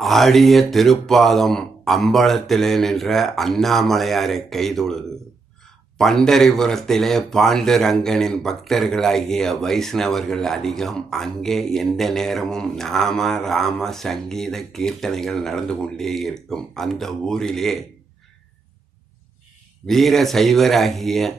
ஆடிய திருப்பாதம் அம்பலத்திலே நின்ற அண்ணாமலையாரை கைதொழுது. பண்டரிபுரத்திலே பாண்டுரங்கனின் பக்தர்களாகிய வைஷ்ணவர்கள் அதிகம். அங்கே எந்த நேரமும் நாம ராம சங்கீத கீர்த்தனைகள் நடந்து கொண்டே இருக்கும். அந்த ஊரிலே வீர சைவராகிய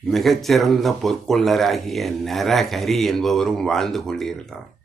மிகச்சிறந்த பொற்கொள்ளராகிய நரஹரி என்பவரும் வாழ்ந்து கொண்டிருந்தார்.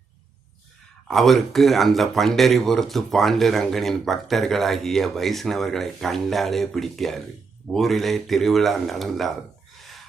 அவருக்கு அந்த பண்டரிபுரத்து பாண்டுரங்கனின் பக்தர்களாகிய வைஷ்ணவர்களை கண்டாலே பிடிக்காது. ஊரிலே திருவிழா நடந்தால்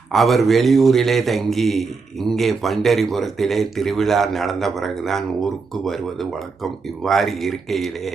அவர் வெளியூரிலே தங்கி இங்கே பண்டரிபுரத்திலே திருவிழா நடந்த பிறகுதான் ஊருக்கு வருவது வழக்கம். இவ்வாறு இருக்கையிலே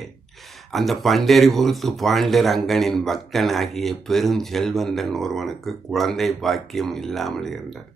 அந்த பண்டரிபுரத்து பாண்டுரங்கனின் பக்தனாகிய பெருஞ்செல்வந்தன் ஒருவனுக்கு குழந்தை பாக்கியம் இல்லாமல் இருந்தார்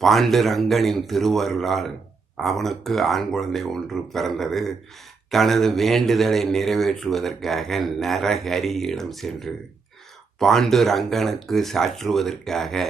பாண்டுரங்கனின் திருவருளால் அவனுக்கு ஆண் குழந்தை ஒன்று பிறந்தது. தனது வேண்டுதலை நிறைவேற்றுவதற்காக நரஹரியிடம் சென்று பாண்டுரங்கனுக்கு சாற்றுவதற்காக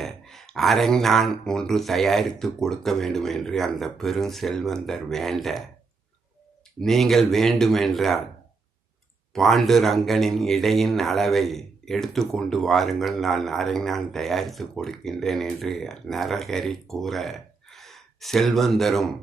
அரங்நான் ஒன்று தயாரித்து கொடுக்க வேண்டும் என்று அந்த பெரும் செல்வந்தர் வேண்ட நீங்கள் வேண்டுமென்றால் பாண்டுரங்கனின் இடையின் அளவை எடுத்துக்கொண்டு வாருங்கள். நான் அரங்நான் தயாரித்து கொடுக்கின்றேன் என்று நரஹரி கூற செல்வந்தரும்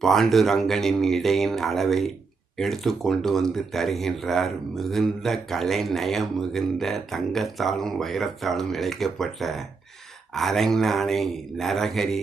பாண்டுரங்கனின் இடையின் அளவை எடுத்து கொண்டு வந்து தருகின்றார். மிகுந்த கலை நயம் மிகுந்த தங்கத்தாலும் வைரத்தாலும் இழைக்கப்பட்ட அரங்நானை நரகரி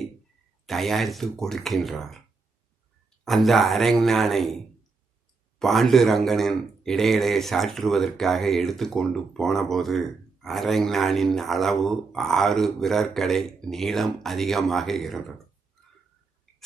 தயாரித்து கொடுக்கின்றார். அந்த அரங்நானை பாண்டுரங்கனின் இடையிலே சாற்றுவதற்காக எடுத்துக்கொண்டு போனபோது அரங்நானின் அளவு ஆறு விரற்கடை நீளம் அதிகமாக இருந்தது.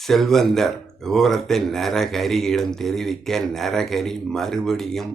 செல்வந்தர். விவரத்தை நரகரியிடம் தெரிவிக்க நரகரி மறுபடியும்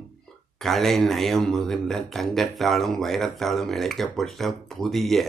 கலை நயம் மிகுந்த தங்கத்தாலும் வைரத்தாலும் இழைக்கப்பட்ட புதிய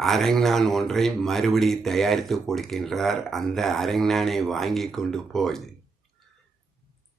அரங்நான் ஒன்றை மறுபடி தயாரித்து கொடுக்கின்றார். அந்த அரங்நானை வாங்கி கொண்டு போய்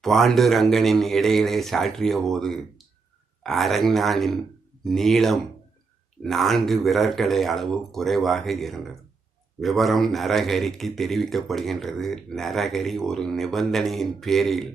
பாண்டுரங்கனின் இடையிலே சாற்றிய போது அரங்நானின் நீளம் நான்கு விரற்கடை அளவு குறைவாக இருந்தது. விவரம் நரகரிக்கு தெரிவிக்கப்படுகின்றது. நரகரி ஒரு நிபந்தனையின் பேரில்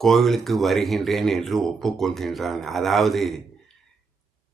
கோவிலுக்கு வருகின்றேன் என்று ஒப்புக்கொள்கின்றான். அதாவது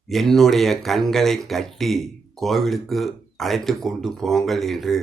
என்னுடைய கண்களை கட்டி கோவிலுக்கு அழைத்து கொண்டு போங்கள் என்று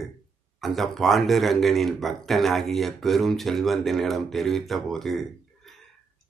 அந்த பாண்டுரங்கனின் பக்தனாகிய பெரும் செல்வந்தனிடம் தெரிவித்தபோது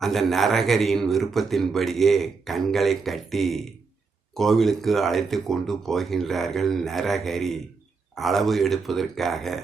அந்த நரகரியின் விருப்பத்தின்படியே கண்களை கட்டி கோவிலுக்கு அழைத்து கொண்டு போகின்றார்கள் நரகரி அளவு எடுப்பதற்காக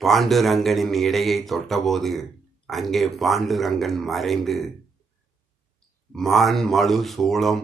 பாண்டுரங்கனின் இடையை தொட்டபோது அங்கே பாண்டுரங்கன் மறைந்து மான் மழு சூளம்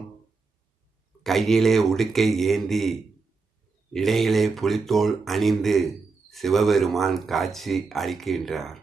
கையிலே உடுக்கை ஏந்தி இடையிலே புலித்தோல் அணிந்து சிவபெருமான் காட்சி அளிக்கின்றார்.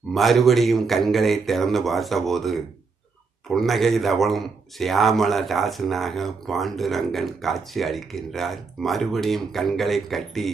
மறுபடியும் கண்களை திறந்து பார்த்தபோது புன்னகை தவளும் சியாமல தாசனாக பாண்டுரங்கன் காட்சி அளிக்கின்றார். மறுபடியும் கண்களை கட்டி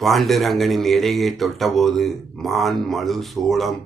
பாண்டுரங்கனின் இடையை தொட்டபோது மான் மழு சூளம்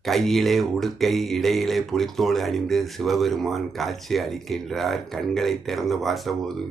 கையிலே உடுக்கை இடையிலே புளித்தோடு அணிந்து சிவபெருமான் காட்சி அளிக்கின்றார். கண்களை திறந்து பார்த்தபோது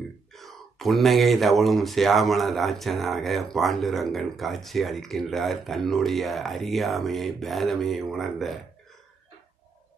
புன்னகை தவளும் சியாமல தாட்சனாக பாண்டுரங்கன் காட்சி அளிக்கின்றார். தன்னுடைய அறியாமையை பேதமையை உணர்ந்த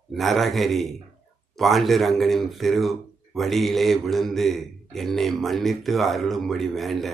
நரகரி பாண்டுரங்கனின் திரு வழியிலே விழுந்து என்னை மன்னித்து அருளும்படி வேண்ட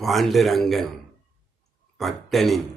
பாண்டுரங்கன் பக்தனின்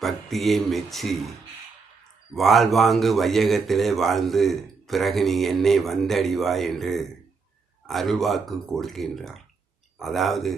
பக்தியை மெச்சி வாழ்வாங்கு வையகத்திலே வாழ்ந்து பிறகு நீ என்னை வந்தடிவா என்று அருள்வாக்கு கொடுக்கின்றார். அதாவது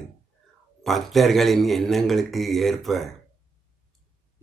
பக்தர்களின் எண்ணங்களுக்கு ஏற்ப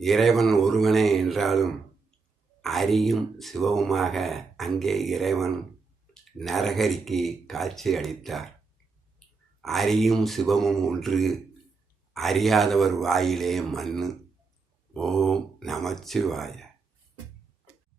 இறைவன் ஒருவனே என்றாலும் அரியும் சிவவுமாக அங்கே இறைவன் நரகரிக்கு காட்சி அளித்தார். அரியும் சிவமும் ஒன்று அறியாதவர் வாயிலே மண்ணு. ஓம் நமச்சிவாய.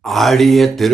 ஆடிய திரு